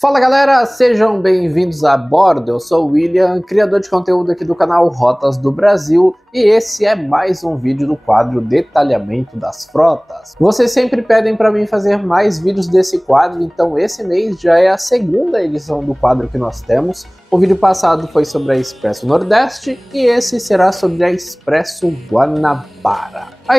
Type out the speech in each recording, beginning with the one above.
Fala galera, sejam bem-vindos a bordo. Eu sou o William, criador de conteúdo aqui do canal Rotas do Brasil, e esse é mais um vídeo do quadro Detalhamento das Frotas. Vocês sempre pedem para mim fazer mais vídeos desse quadro, então esse mês já é a segunda edição do quadro que nós temos. O vídeo passado foi sobre a Expresso Nordeste e esse será sobre a Expresso Guanabara. A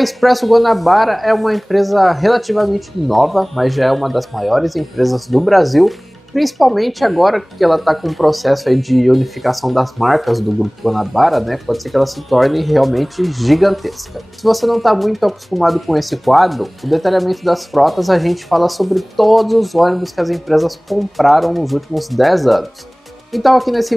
Expresso Guanabara é uma empresa relativamente nova, mas já é uma das maiores empresas do Brasil principalmente agora que ela está com um processo aí de unificação das marcas do Grupo Guanabara, né? Pode ser que ela se torne realmente gigantesca. Se você não está muito acostumado com esse quadro, o detalhamento das frotas a gente fala sobre todos os ônibus que as empresas compraram nos últimos 10 anos. Então aqui nesse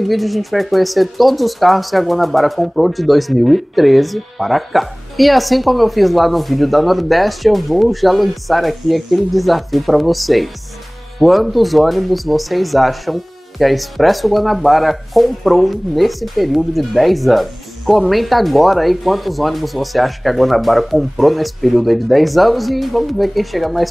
vídeo a gente vai conhecer todos os carros que a Guanabara comprou de 2013 para cá. E assim como eu fiz lá no vídeo da Nordeste, eu vou já lançar aqui aquele desafio para vocês. Quantos ônibus vocês acham que a Expresso Guanabara comprou nesse período de 10 anos? Comenta agora aí quantos ônibus você acha que a Guanabara comprou nesse período aí de 10 anos e vamos ver quem chega mais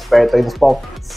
perto aí nos palpites.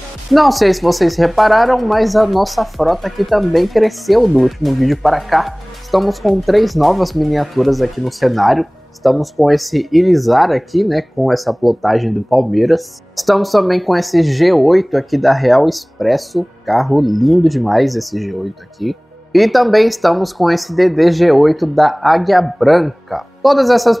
Não sei se vocês repararam, mas a nossa frota aqui também cresceu do último vídeo para cá. Estamos com três novas miniaturas aqui no cenário. Estamos com esse Irizar aqui, né, com essa plotagem do Palmeiras. Estamos também com esse G8 aqui da Real Expresso, carro lindo demais esse G8 aqui. E também estamos com esse DDG8 da Águia Branca. Todas essas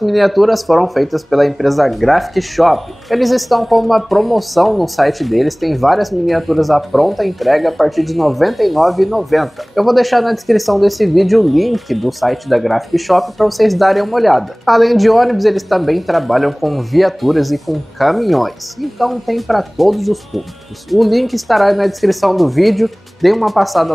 miniaturas foram feitas pela empresa Graphic Shop. Eles estão com uma promoção no site deles, tem várias miniaturas à pronta entrega a partir de R$ 99,90. Eu vou deixar na descrição desse vídeo o link do site da Graphic Shop para vocês darem uma olhada. Além de ônibus, eles também trabalham com viaturas e com caminhões, então tem para todos os públicos. O link estará na descrição do vídeo, dê uma passada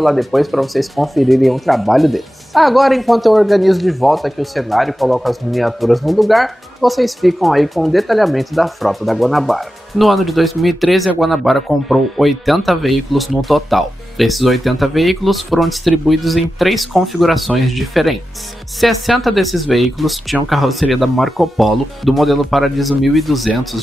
lá depois para vocês conferirem o trabalho deles. Agora, enquanto eu organizo de volta aqui o cenário e coloco as miniaturas no lugar, vocês ficam aí com o detalhamento da frota da Guanabara. No ano de 2013, a Guanabara comprou 80 veículos no total. Esses 80 veículos foram distribuídos em três configurações diferentes. 60 desses veículos tinham carroceria da Marco Polo, do modelo Paradiso 1200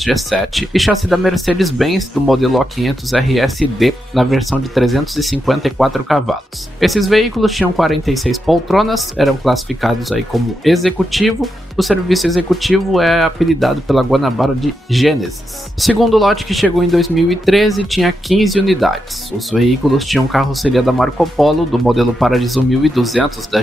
G7 e chassi da Mercedes-Benz do modelo O500 RSD na versão de 354 cavalos. Esses veículos tinham 46 poltronas, eram classificados aí como executivo o serviço executivo é apelidado pela Guanabara de Gênesis. Segundo lote que chegou em 2013 tinha 15 unidades. Os veículos tinham carroceria da Marco Polo do modelo Paradiso 1200 da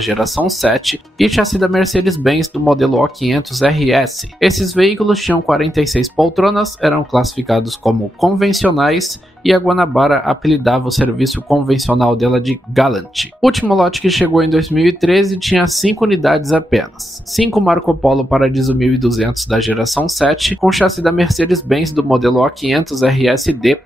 geração 7 e chassi da Mercedes-Benz do modelo O500 RS. Esses veículos tinham 46 poltronas, eram classificados como convencionais e a Guanabara apelidava o serviço convencional dela de Galant. O último lote que chegou em 2013 tinha 5 unidades apenas. 5 Marco Polo Paradiso 1200 da geração 7, com chassi da Mercedes-Benz do modelo O500 RSD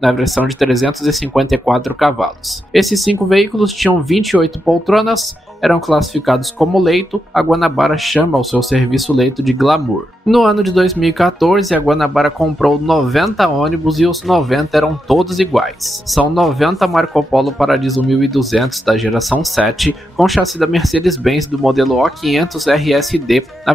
na versão de 354 cavalos. Esses 5 veículos tinham 28 poltronas, eram classificados como leito, a Guanabara chama o seu serviço leito de glamour. No ano de 2014, a Guanabara comprou 90 ônibus e os 90 eram todos iguais. São 90 Marco Polo Paradiso 1200 da geração 7, com chassi da Mercedes-Benz do modelo O500 RSD na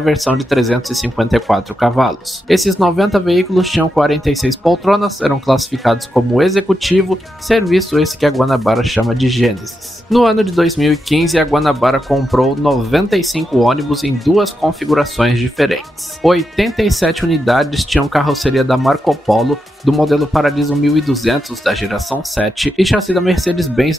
versão de 354 cavalos. Esses 90 veículos tinham 46 poltronas, eram classificados como executivo, serviço esse que a Guanabara chama de Gênesis. No ano de 2015, a Guanabara comprou 95 ônibus em duas configurações diferentes. 87 unidades tinham carroceria da Marco Polo do modelo Paradiso 1200 da geração 7 e chassi da Mercedes-Benz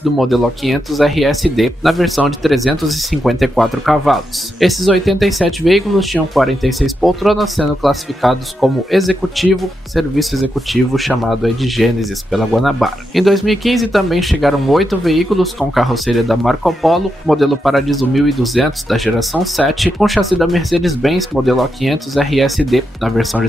do modelo 500 RSD na versão de 354 cavalos. Esses 87 veículos tinham 46 poltronas, sendo classificados como executivo, serviço executivo chamado de Gênesis pela Guanabara. Em 2015 também chegaram 8 veículos com carroceria da Marco Polo, modelo Paradiso 1200 da geração 7, com chassi da Mercedes-Benz modelo 500 RSD na versão de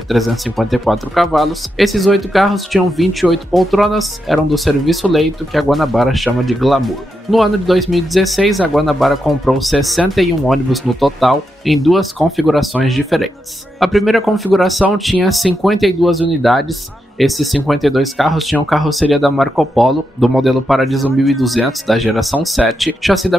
354 cavalos. Esses 8 carros tinham 28 poltronas, eram do serviço leito que a Guanabara chama de glamour. No ano de 2016, a Guanabara comprou 61 ônibus no total, em duas configurações diferentes. A primeira configuração tinha 52 unidades Esses 52 carros tinham carroceria da Marco Polo, do modelo Paradiso 1200 da geração 7, chassi da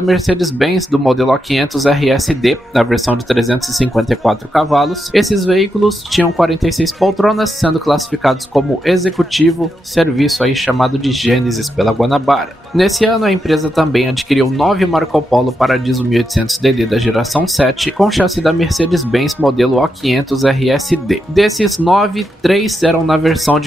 Mercedes-Benz do modelo A500 RSD, da versão de 354 cavalos. Esses veículos tinham 46 poltronas, sendo classificados como executivo, serviço aí chamado de Gênesis pela Guanabara. Nesse ano, a empresa também adquiriu nove Marco Polo Paradiso 1800DD da geração 7, com chassi da Mercedes-Benz modelo O500 RSD. Desses nove, três eram na versão de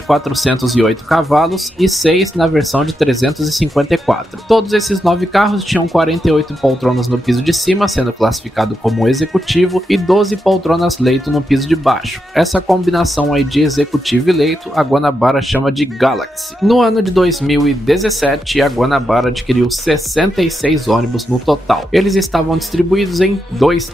408 cavalos e seis na versão de 354. Todos esses nove carros tinham 48 poltronas no piso de cima, sendo classificado como executivo, e 12 poltronas leito no piso de baixo. Essa combinação aí de executivo e leito, a Guanabara chama de Galaxy. No ano de 2017, a Guanabara Guanabara adquiriu 66 ônibus no total. Eles estavam distribuídos em dois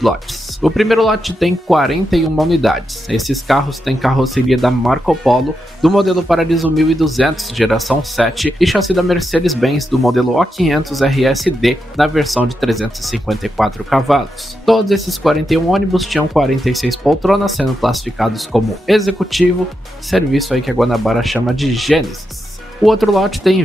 lotes. O primeiro lote tem 41 unidades. Esses carros têm carroceria da Marco Polo, do modelo Paradiso 1200 geração 7 e chassi da Mercedes-Benz do modelo O500 RSD na versão de 354 cavalos. Todos esses 41 ônibus tinham 46 poltronas, sendo classificados como executivo, serviço aí que a Guanabara chama de Gênesis. O outro lote tem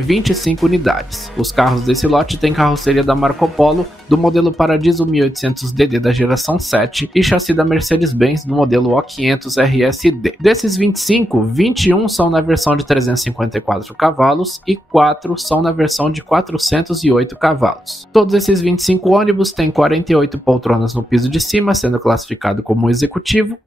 25 unidades. Os carros desse lote têm carroceria da Marco Polo, do modelo Paradiso 1800DD da geração 7 e chassi da Mercedes-Benz do modelo O500 RSD. Desses 25, 21 são na versão de 354 cavalos e 4 são na versão de 408 cavalos. Todos esses 25 ônibus têm 48 poltronas no piso de cima, sendo classificado como executivo,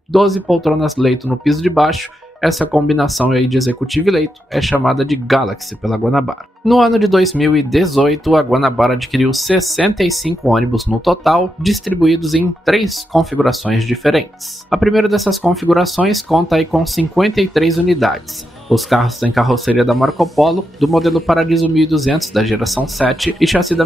12 poltronas leito no piso de baixo essa combinação aí de executivo leito é chamada de Galaxy pela Guanabara. No ano de 2018, a Guanabara adquiriu 65 ônibus no total, distribuídos em três configurações diferentes. A primeira dessas configurações conta aí com 53 unidades, os carros têm carroceria da Marco Polo, do modelo Paradiso 1200 da geração 7 e chassi da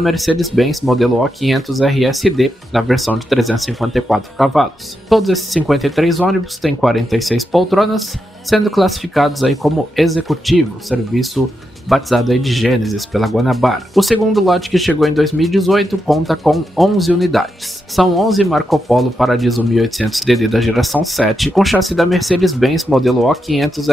Mercedes-Benz modelo O500 RSD, na versão de 354 cavalos. Todos esses 53 ônibus têm 46 poltronas, sendo classificados aí como executivo, serviço batizado aí de Gênesis pela Guanabara. O segundo lote que chegou em 2018 conta com 11 unidades. São 11 Marco Polo Paradiso 1800DD da geração 7, com chassi da Mercedes-Benz modelo O500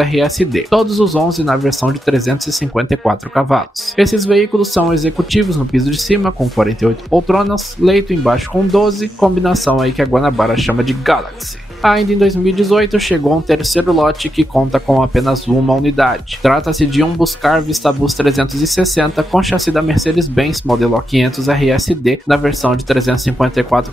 RSD, todos os 11 na versão de 354 cavalos. Esses veículos são executivos no piso de cima com 48 poltronas, leito embaixo com 12, combinação aí que a Guanabara chama de Galaxy. Ainda em 2018 chegou um terceiro lote que conta com apenas uma unidade. Trata-se de um Buscar Vistabus 360 com chassi da Mercedes-Benz modelo 500 RSD na versão de 354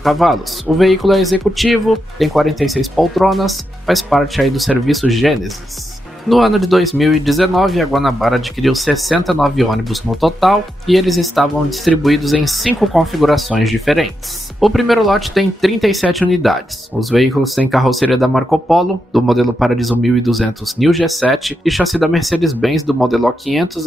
cavalos. O veículo é executivo, tem 46 poltronas, faz parte aí do serviço Genesis. No ano de 2019, a Guanabara adquiriu 69 ônibus no total e eles estavam distribuídos em cinco configurações diferentes. O primeiro lote tem 37 unidades. Os veículos têm carroceria da Marco Polo, do modelo Paradiso 1200 New G7 e chassi da Mercedes-Benz do modelo O500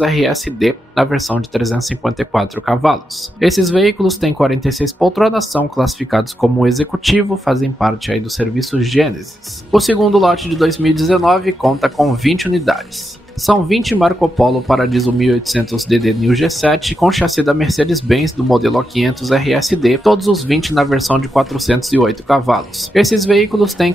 RSD na versão de 354 cavalos. Esses veículos têm 46 poltronas, são classificados como executivo, fazem parte aí do serviço Genesis. O segundo lote de 2019 conta com 20 20 unidades. São 20 Marco Polo Paradiso 1800 DD New G7 com chassi da Mercedes-Benz do modelo 500 RSD, todos os 20 na versão de 408 cavalos. Esses veículos têm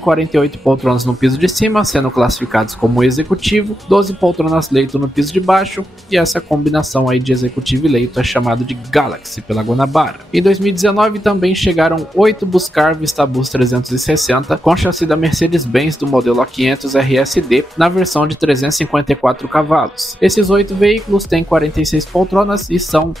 48 poltronas no piso de cima, sendo classificados como executivo, 12 poltronas leito no piso de baixo, e essa combinação aí de executivo e leito é chamado de Galaxy pela Guanabara. Em 2019 também chegaram 8 Buscar Vistabus 360 com chassi da Mercedes-Benz do modelo 500 RSD na versão de 354 4 cavalos. Esses oito veículos têm 46 poltronas e são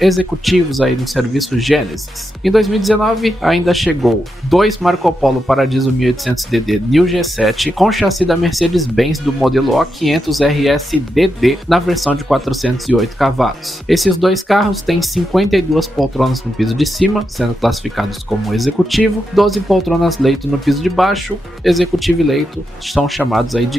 executivos aí no serviço Genesis. Em 2019 ainda chegou dois Marco Polo Paradiso 1800DD New G7 com chassi da Mercedes-Benz do modelo O500 RSDD na versão de 408 cavalos. Esses dois carros têm 52 poltronas no piso de cima, sendo classificados como executivo, 12 poltronas leito no piso de baixo, executivo e leito são chamados aí de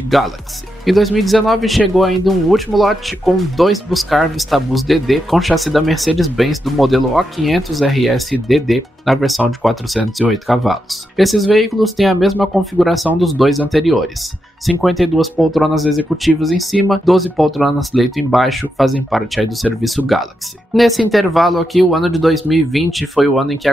Galaxy. Em 2019 chegou ainda um último lote com dois Buscar Vistabus DD com chassi da Mercedes-Benz do modelo O500 RS DD na versão de 408 cavalos. Esses veículos têm a mesma configuração dos dois anteriores. 52 poltronas executivas em cima, 12 poltronas leito embaixo, fazem parte aí do serviço Galaxy. Nesse intervalo aqui, o ano de 2020 foi o ano em que a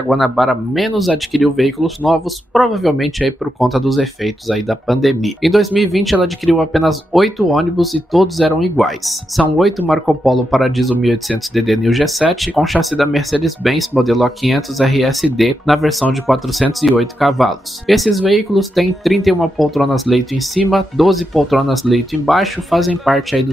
Guanabara menos adquiriu veículos novos, provavelmente aí por conta dos efeitos aí da pandemia. Em 2020 ela adquiriu apenas 8 ônibus e todos eram iguais. São 8 Marco Polo Paradiso 1800DD New G7 com chassi da Mercedes-Benz modelo A500 RSD na versão de 408 cavalos. Esses veículos têm 31 poltronas leito em cima, 12 poltronas leito embaixo fazem parte aí do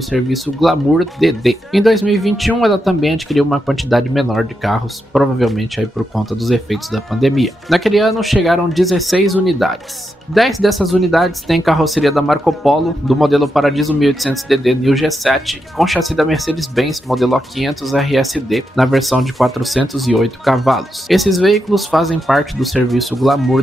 serviço Glamour DD. Em 2021, ela também adquiriu uma quantidade menor de carros, provavelmente aí por conta dos efeitos da pandemia. Naquele ano chegaram 16 unidades. 10 dessas unidades têm carroceria da Marco Polo, do modelo Paradiso 1800DD New G7, com chassi da Mercedes-Benz modelo A500 RSD, na versão de 408 cavalos. Esses veículos fazem parte do serviço Glamour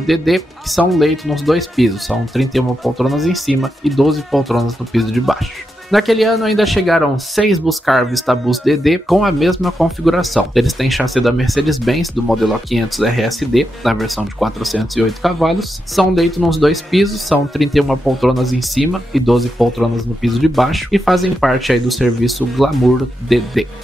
DD, que são um leito nos dois pisos, são 31 poltronas em cima e 12 poltronas no piso de baixo. Naquele ano ainda chegaram seis Buscar Vistabus DD com a mesma configuração. Eles têm chassi da Mercedes-Benz do modelo A500 RSD, na versão de 408 cavalos. São leito nos dois pisos, são 31 poltronas em cima e 12 poltronas no piso de baixo e fazem parte aí do serviço Glamour DD.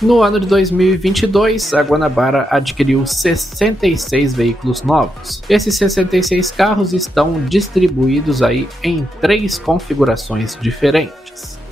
No ano de 2022, a Guanabara adquiriu 66 veículos novos. Esses 66 carros estão distribuídos aí em três configurações diferentes.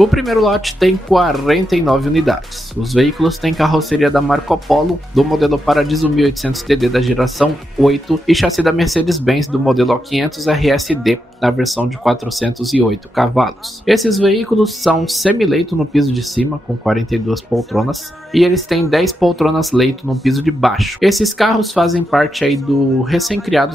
O primeiro lote tem 49 unidades. Os veículos têm carroceria da Marco Polo, do modelo Paradiso 1800TD da geração 8 e chassi da Mercedes-Benz do modelo 500 RSD na versão de 408 cavalos. Esses veículos são semi-leito no piso de cima, com 42 poltronas, e eles têm 10 poltronas leito no piso de baixo. Esses carros fazem parte aí do recém-criado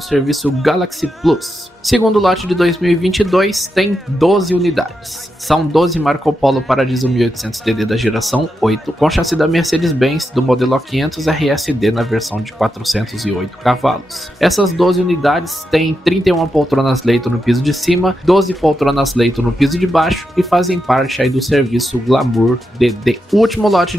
serviço Galaxy Plus. Segundo lote de 2022 tem 12 unidades. São 12 Marco Polo Paradiso 1800DD da geração 8, com chassi da Mercedes-Benz do modelo 500 RSD na versão de 408 cavalos. Essas 12 unidades têm 31 poltronas leito no piso de cima, 12 poltronas leito no piso de baixo e fazem parte aí do serviço Glamour DD. O último lote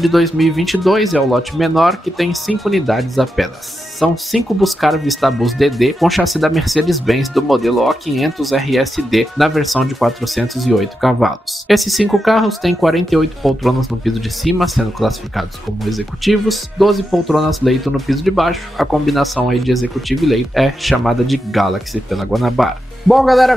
de 2022 é o lote menor que tem 5 unidades apenas. São 5 Buscar Vistabus DD com chassi da Mercedes-Benz do modelo O500 RSD na versão de 408 cavalos. Esses 5 carros têm 48 poltronas no piso de cima, sendo classificados como executivos, 12 poltronas leito no piso de baixo. A combinação aí de executivo e leito é chamada de Galaxy pela Guanabara. Bom, galera,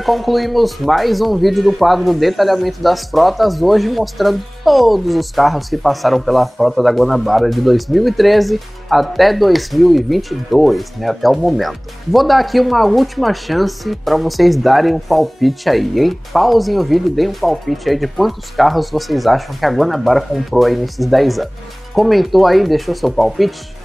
concluímos mais um vídeo do quadro Detalhamento das Frotas, hoje mostrando todos os carros que passaram pela frota da Guanabara de 2013 até 2022, né, até o momento. Vou dar aqui uma última chance para vocês darem um palpite aí, hein? Pausem o vídeo e deem um palpite aí de quantos carros vocês acham que a Guanabara comprou aí nesses 10 anos. Comentou aí, deixou seu palpite?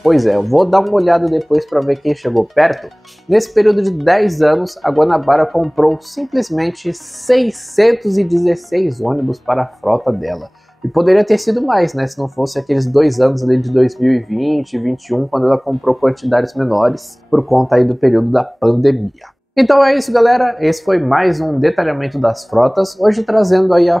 Pois é, eu vou dar uma olhada depois para ver quem chegou perto. Nesse período de 10 anos, a Guanabara comprou simplesmente 616 ônibus para a frota dela. E poderia ter sido mais, né? Se não fosse aqueles dois anos ali de 2020 e 2021, quando ela comprou quantidades menores por conta aí do período da pandemia. Então é isso, galera. Esse foi mais um detalhamento das frotas. Hoje trazendo aí a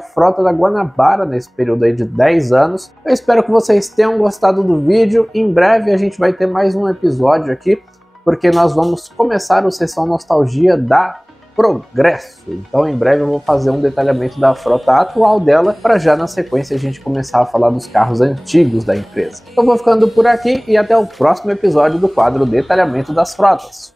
frota da Guanabara nesse período aí de 10 anos. Eu espero que vocês tenham gostado do vídeo. Em breve a gente vai ter mais um episódio aqui, porque nós vamos começar o Sessão Nostalgia da Progresso. Então em breve eu vou fazer um detalhamento da frota atual dela, para já na sequência a gente começar a falar dos carros antigos da empresa. Eu vou ficando por aqui e até o próximo episódio do quadro Detalhamento das Frotas.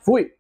Fui!